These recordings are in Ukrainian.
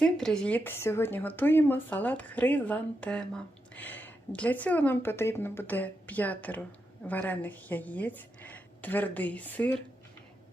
Всім привіт! Сьогодні готуємо салат хризантема. Для цього нам потрібно буде п'ятеро варених яєць, твердий сир,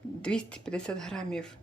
250 грамів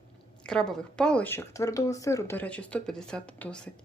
крабових паличок, твердого сиру, до речі, 150 досить,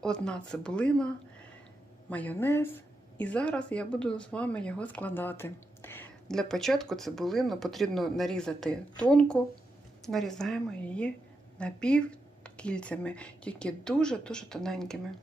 одна цибулина, майонез. І зараз я буду з вами його складати. Для початку цибулину потрібно нарізати тонку, нарізаємо її напів кільцями, тільки дуже-дуже тоненькими.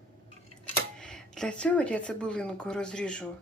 Для цього я цибулинку розріжу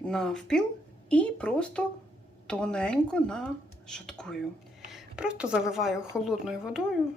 навпіл і просто тоненько нашаткую. Просто заливаю холодною водою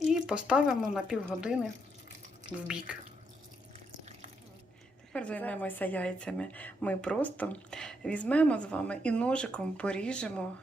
і поставимо на півгодини в бік. Тепер займемося яйцями. Ми просто візьмемо з вами і ножиком поріжемо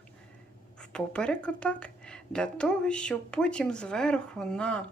впоперек отак, для того, щоб потім зверху на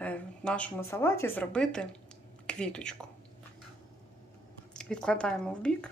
е, нашому салаті зробити квіточку. Відкладаємо в бік.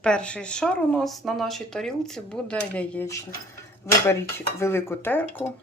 Перший шар у нас на нашій тарілці буде яєчний. Виберіть велику терку.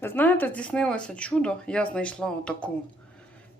Ви знаєте, здійснилося чудо. Я знайшла отаку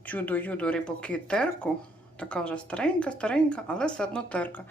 чудо-юдо рибаки терку. Така вже старенька, старенька, але все одно терка.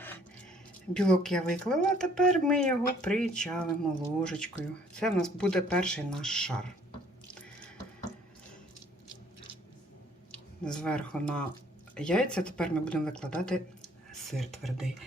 Білок я виклала, тепер ми його причавимо ложечкою. Це в нас буде перший наш шар. Зверху на яйця тепер ми будемо викладати сир твердий.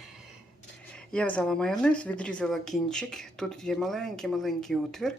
Я взяла майонез, відрізала кінчик. Тут є маленький-маленький отвір.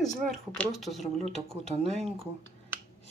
І зверху просто зроблю таку тоненьку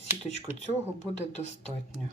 сіточку. Цього буде достатньо.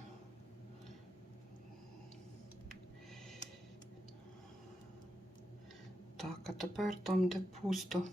Так, а тепер там, де пусто.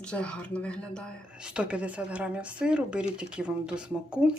Вже гарно виглядає. 150 грамів сиру, беріть, який вам до смаку.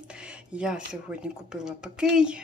Я сьогодні купила такий.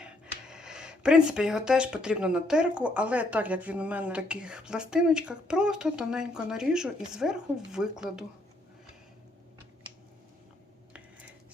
В принципі, його теж потрібно на терку, але так як він у мене в таких пластиночках, просто тоненько наріжу і зверху викладу.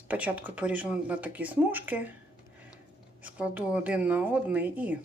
Спочатку поріжу на такі смужки, складу один на одний і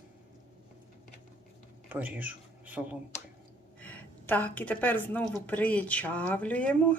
поріжу соломкою. Так, і тепер знову причавлюємо.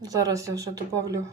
Зараз я вже додавлю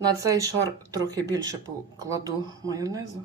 на цей шар трохи більше покладу майонезу.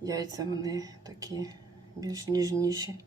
Яйця вони такі більш ніжніші.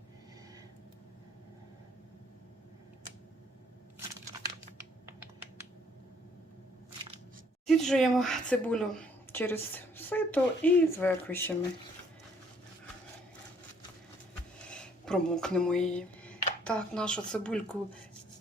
Сіджуємо цибулю через сито і зверху ще ми промокнемо її. Так, нашу цибульку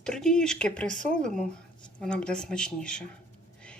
трішки присолимо, вона буде смачніша.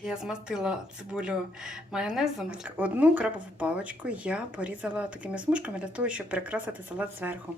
Я змастила цибулю майонезом. Одну крабову паличку я порізала такими смужками для того, щоб прикрасити салат зверху.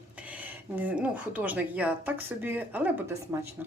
Ну, Художник я так собі, але буде смачно.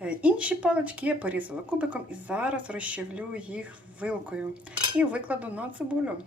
Е, Інші палички я порізала кубиком і зараз розчавлю їх вилкою і викладу на цибулю.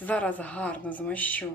Зараз гарно змащу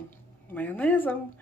майонезом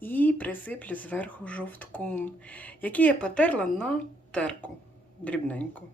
і присиплю зверху жовтком, який я потерла на терку дрібненьку.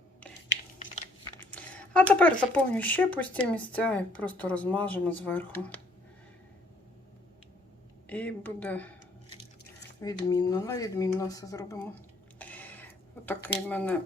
А тепер заповню ще пусті місця і просто розмажемо зверху. І буде відмінно. На відмінно все зробимо. Отакий в мене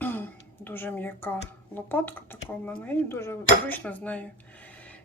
дуже м'яка лопатка, така в мене, і дуже зручно з нею.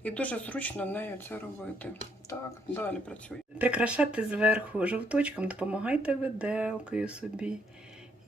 І дуже зручно нею це робити. Так, далі працюю. Прикрашати зверху жовточком допомагайте виделкою собі.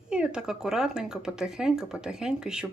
І так акуратненько, потихеньку, потихеньку, щоб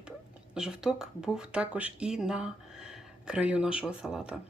жовток був також і на краю нашого салата.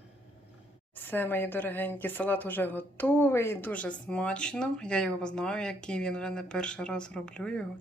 Все, мої дорогенькі, салат вже готовий, дуже смачно. Я його знаю, який він вже не перший раз роблю його.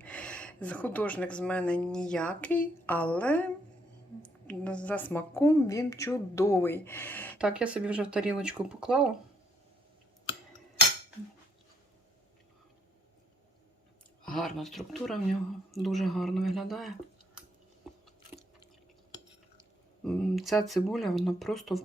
Художник з мене ніякий, але за смаком він чудовий. Так, я собі вже в тарілочку поклала. Гарна структура в нього, дуже гарно виглядає. Ця цибуля, вона просто.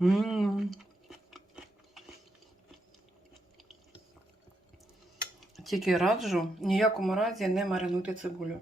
М. Тільки раджу ніякому разі не маринуйте цибулю.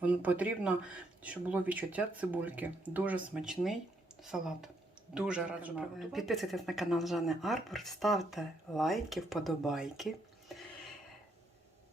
Воно потрібно щоб було відчуття цибульки. Дуже смачний салат. Дуже раджу приготувати. Підписуйтесь на канал Жани Арпор, ставте лайки, вподобайки,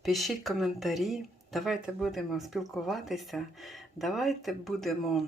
пишіть коментарі. Давайте будемо спілкуватися. Давайте будемо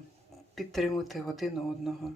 підтримувати один одного.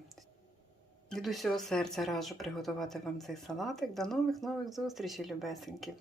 Від усього серця раджу приготувати вам цей салатик. До нових нових зустрічей, любесенькі!